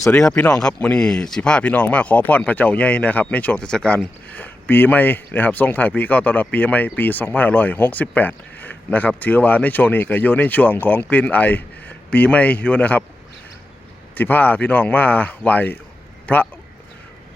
สวัสดีครับพี่น้องครับวันนี้สิพาพี่น้องมาขอพรพระเจ้าใหญ่นะครับในช่วงเทศกาลปีใหม่นะครับส่งท้ายปีเก่าต้อนรับปีใหม่ปี2568นะครับถือว่าในช่วงนี้ก็อยู่ในช่วงของกลิ่นไอปีใหม่อยู่นะครับสิพาพี่น้องมาไหว้พระ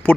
พุท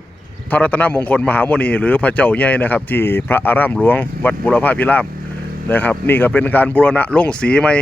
ธรัตนมงคลมหาโมนีหรือพระเจ้าใหญ่นะครับที่พระอารามหลวงวัดบุรพาพิรามนะครับ นี่ก็เป็นการบูรณะลงสีใหม่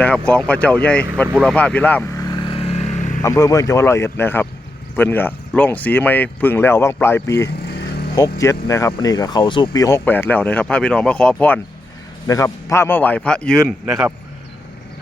นะครับของพระเจ้าใหญ่วัดบุรพาพิราม อำเภอเมืองจังหวัดร้อยเอ็ดนะครับเพิ่นก็ล่องสีไม่พึ่งแล้วว่างปลายปี67นะครับนี่ก็เข้าสู่ปี 68 แล้วนะครับพาพี่น้องมาขอพรนะครับพามาไหว้พระยืนนะครับ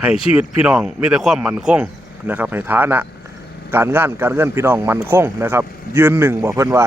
ให้ชีวิตพี่น้องมีแต่ความมั่นคงนะครับให้ฐานะการงานการเงินพี่น้องมั่นคงนะครับ ยืนหนึ่งบอกเพิ่นว่า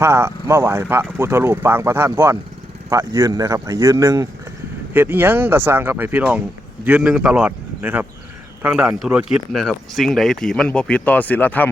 พามาไหว้พระพุทธรูปปางประท่านพรพระยืนนะครับให้ยืนหนึ่งเหตุอิหยังก็สร้างครับให้พี่น้องยืนหนึ่งตลอดนะครับ ทางด้านธุรกิจนะครับ สิ่งใดที่มันบ่ผิดต่อศีลธรรม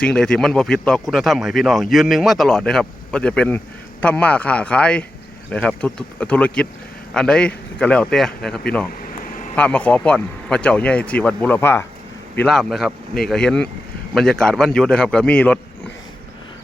สิ่งใดที่มันบ่ผิดต่อคุณธรรมให้พี่น้อง ยืนหนึ่งมาตลอดนะครับว่าจะเป็นทำมาค้าขายนะครับธุธุธุรกิจอันใดก็แล้วแต่นะครับพี่น้องพามาขอพรพระเจ้าใหญ่ที่วัดบุรพาพิรามนะครับ นี่ก็เห็นบรรยากาศวันหยุดนะครับก็มีรถ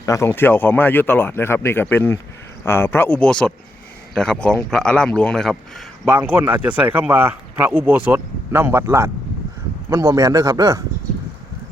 นักท่องเที่ยวขอมาอยู่ตลอดนะครับ นี่ก็เป็นพระอุโบสถนะครับของพระอารามหลวงนะครับ บางคนอาจจะใส่คำว่าพระอุโบสถน้ำวัดลาด มันบ่แมนเด้อครับเด้อ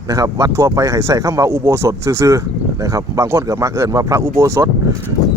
นะครับวัดทั่วไปให้ใส่คำว่าอุโบสถซื่อๆนะครับบางคนก็มักเอิ่นว่าพระอุโบสถ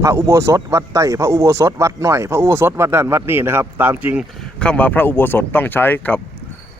พระอุโบสถ วัดไต้พระอุโบสถ วัดหน้อย พระอุโบสถวัดนั่นวัดนี่นะครับ ตามจริงคำว่าพระอุโบสถต้องใช้กับ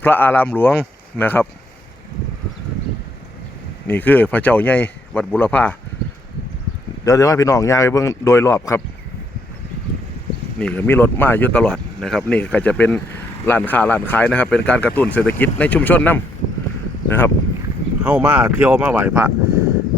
พระอารามหลวงนะครับ นี่คือพระเจ้าใหญ่วัดบุรพาเดี๋ยวเดี๋ยวให้พี่น้องย่างไปเบิ่งโดยรอบครับ นี่ก็มีรถมาอยู่ตลอด นะครับนี่ก็จะเป็นร้านค้าร้านขายนะครับ เป็นการกระตุ้นเศรษฐกิจในชุมชนนํนะครับเข้ามาเที่ยวมาไหว้พระ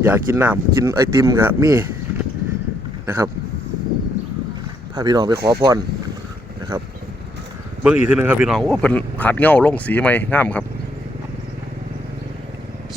อยากกินน้ำกินไอติมก็มีนะครับพาพี่น้องไปขอพรนะครับเบิ่งอีกทีหนึงครับพี่น้องโอ้เพิ่นขัดเงาลงสีใหม่งามครับ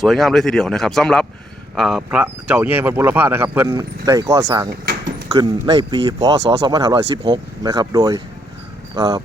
สวยงามเลยทีเดียวนะครับสำหรับพระเจ้าใหญ่วัดบุรพานะครับ เพิ่นได้ก่อสร้างขึ้นในปีพศ2516 นะครับ โดย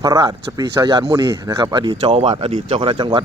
พระราชปีชายานมุนีนะครับ อดีตเจ้าอาวาสอดีตเจ้าคณะจังหวัด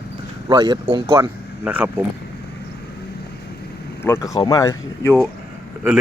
ร้อยเอ็ดองค์กรนะครับ ผมรถกับเขามาอยู่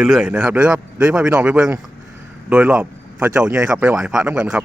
เรื่อยๆนะครับเดี๋ยวครับเดี๋ยวพาพี่น้องไปเบิ่งโดยรอบพระเจ้าใหญ่ครับไปไหว้พระน้ำกันครับ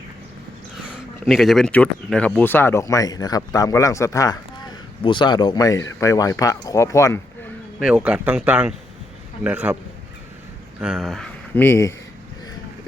นี่ก็จะเป็นจุดนะครับ บูชาดอกไม้นะครับ ตามกำลังศรัทธาบูชาดอกไม้ไปไหว้พระขอพรในโอกาสต่างๆนะครับอ่ามี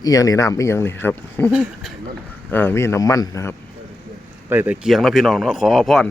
อีหยังนี่น้ำอีหยังนี่ครับ เออมีน้ำมันนะครับใต้แต่เกียงนะพี่น้องเนาะขอพร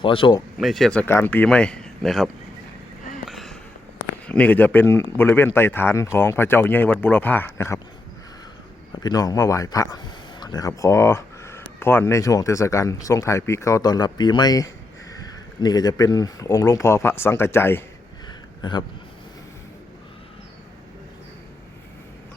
ขอโชคในเทศกาลปีใหม่นะครับ นี่ก็จะเป็นบริเวณใต้ฐานของพระเจ้าใหญ่วัดบุรพานะครับ พี่น้องมาไหว้พระนะครับ ขอพรในช่วงเทศกาลส่งถ่ายปีเก่าตอนรับปีใหม่นี่ก็จะเป็นองค์หลวงพ่อพระสังกัจใจยนะครับ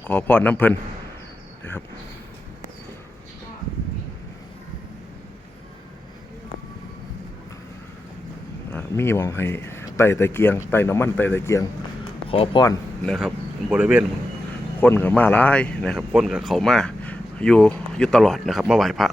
ขอพรน้ำเพลินนะครับอ่า มีหมองให้ไต่ตะเกียงไต่น้ำมันไต่ตะเกียงขอพรนะครับ บริเวณคนกับมาหลายนะครับคนกับเขามาอยู่อยู่ตลอดนะครับมาไหว้พระ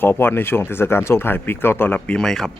ขอพรในช่วงเทศกาลส่งถ่ายปีเก่าต้อนรับปีใหม่ครับ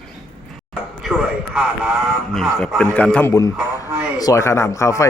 ช่วยค่าน้ำนี่ก็เป็นการทำบุญขอให้ซอยค่าน้ำค่าไฟ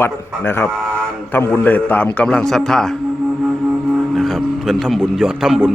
วัดนะครับทำบุญได้ตามกำลังศรัทธานะครับเพื่อนทำบุญยอดทำบุญ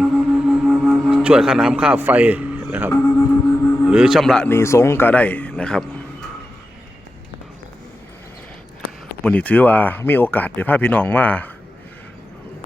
ช่วยค่าน้ำค่าไฟนะครับ หรือชำระหนี้สงก็ได้นะครับวันนี้ถือว่ามีโอกาสได้พาพี่น้องมา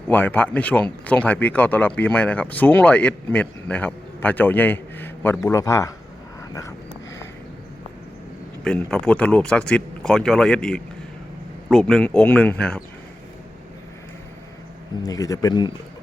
ไหว้พระในช่วงทรงถ่ายปีเก่าตลอดปีใหม่นะครับ สูงร้อยเอ็ดเมตรนะครับ พระเจ้าใหญ่วัดบุรพานะครับ เป็นพระพุทธรูปศักดิ์สิทธิ์ของจังหวัดร้อยเอ็ดอีก รูปหนึ่งองค์หนึ่งนะครับ นี่ก็จะเป็น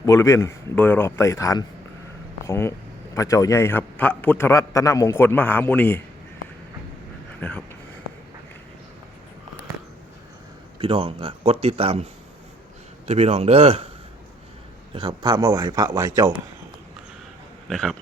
บริเวณโดยรอบไต่ฐานของ พระเจ้าใหญ่ครับ พระพุทธรัตนมงคลมหามุนีนะครับ พี่น้องกดติดตามด้วยพี่น้องเด้อนะครับพามาไหวพระไหวเจ้านะครับ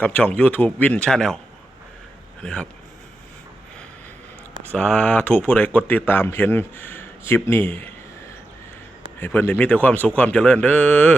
กับช่อง YouTube วินชาแนลนะครับ สาธุผู้ใดกดติดตามเห็นคลิปนี้ ให้เพื่อนได้มีแต่ความสุขความเจริญเด้อ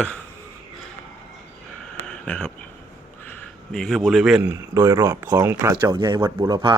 นี่คือบริเวณโดยรอบของพระเจ้าใหญ่วัดบุรพา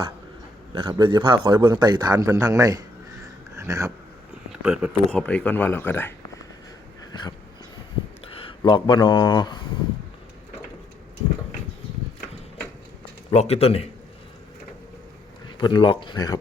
นะครับเดี๋ยวจะพาขอยเบิ่งไต่ฐานเพิ่นทางในนะครับ เปิดประตูเข้าไปก่อนว่าเราก็ได้นะครับล็อกบ่นอล็อกกี่ตัวนี่เพิ่นล็อกนะครับ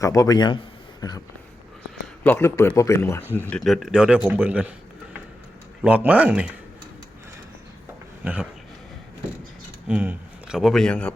กลับว่าเป็นยังนะครับล็อกหรือเปิดว่าเป็นวะเดี๋ยวเดี๋ยวดี๋ยผมเบิ่งกันล็อกมั่งนี่นะครับ อืมกลับว่าเป็นยังครับ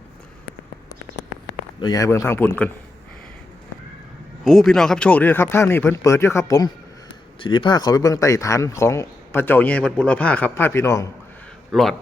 เดี๋ยวย้ายเบิ่งทางปุ่นก่อนโอ้พี่น้องครับโชคดีนะครับทางนี้เพิ่นเปิดเยอะครับ ผมสิริภาขาไปเบิ่งไต่ฐานของพระเจ้าใหญ่วัดบุรพาครับพาพี่น้องหลอด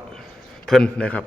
เพิ่นนะครับ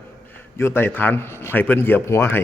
อยู่ไต่ฐานให้เพิ่นเหยียบหัวให้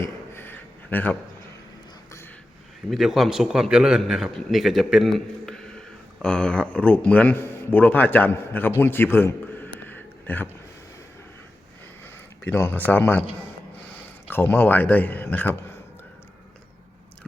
นะครับมีแต่ความสุขความเจริญนะครับ นี่ก็จะเป็นรูปเหมือนบุรพาจารย์นะครับ หุ้นขีเพิงนะครับ พี่น้องสามารถเขามาไหว้ได้นะครับ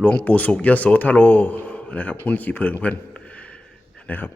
หลวงปู่สุขยโสธโรนะครับหุ้นขี่เพิงเพื่อนนะครับ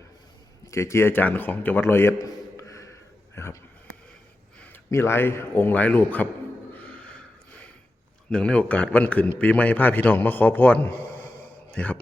เกจิอาจารย์ของจังหวัดร้อยเอ็ดนะครับ มีหลายองค์หลายรูปครับหนึ่งในโอกาสวันขึ้นปีใหม่พาพี่น้องมาขอพรนะครับ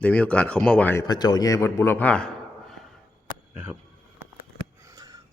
ได้มีโอกาสเขามาไหว้พระเจ้าแย่วัดบุรพานะครับ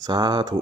สาธุ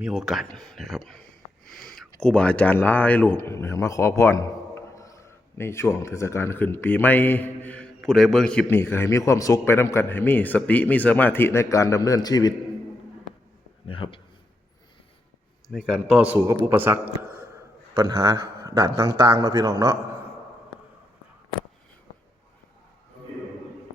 มีโอกาสนะครับครูบาอาจารย์หลายรูปนะครับมาขอพรในช่วงเทศกาลขึ้นปีใหม่ผู้ใดเบิ่งคลิปนี้ก็ให้มีความสุขไปนำกันให้มีสติมีสมาธิในการดำเนินชีวิตนะครับ ในการต่อสู้กับอุปสรรคปัญหาด่านต่างๆเนาพี่น้องเนาะ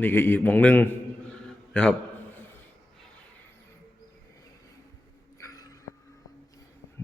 นี่ก็อีกมองหนึงนะครับ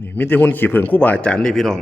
นี่มิติหุ่นขี่เผิงคู่บาอาจารย์นี่พี่น้อง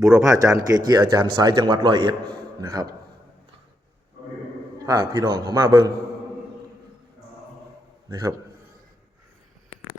บุรพาอาจารย์เกจิอาจารย์สายจังหวัดร้อยเอ็ดนะครับพาพี่น้องเขามาเบิงนะครับ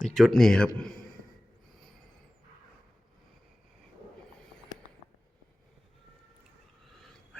นี่จุดนี้ครับ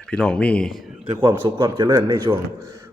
พี่น้องมีแต่ความสุขความเจริญในช่วง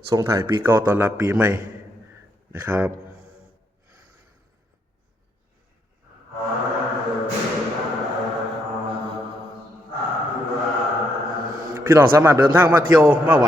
ทรงถ่ายปีเก่าตอนรับปีใหม่นะครับ พี่น้องสามารถเดินทางมาเที่ยวมาไหว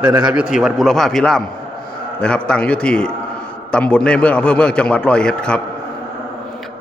ได้นะครับอยู่ที่วัดบุรพาพิรามนะครับ ตั้งอยู่ที่ตำบลในเมืองอำเภอเมืองจังหวัดร้อยเอ็ดครับ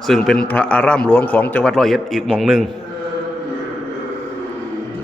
ซึ่งเป็นพระอารามหลวงของจังหวัดร้อยเอ็ดอีกมองหนึ่ง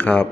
ครับ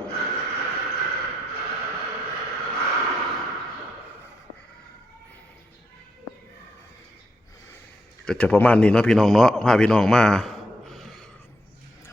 ก็จะประมาณนี้เนาะพี่น้องเนาะพาพี่น้องมา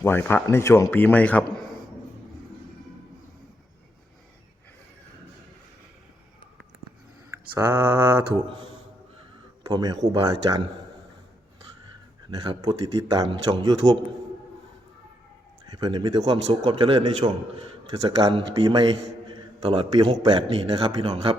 ไหว้พระในช่วงปีใหม่ครับ สาธุพ่อแม่ครูบาอาจารย์นะครับผู้ติดติดตามช่อง YouTube ให้เพื่อนได้มีแต่ความสุขความเจริญในช่วงเทศกาลปีใหม่ตลอดปี 68 นี่นะครับ พี่น้องครับ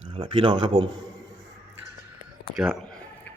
เอาละพี่น้องครับผมก็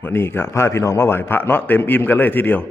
วันนี้ก็พาพี่น้องมาไหว้พระเนาะเต็มอิ่มกันเลยทีเดียว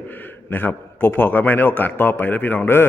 นะครับพบพอกันไม่ในโอกาสต่อไปแล้วพี่น้องเด้อ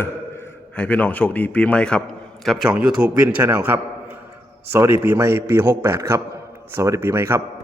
ให้พี่น้องโชคดีปีใหม่ครับ กับช่อง YouTube วินชาแนลครับ สวัสดีปีใหม่ปี 68 ครับ สวัสดีปีใหม่ครับ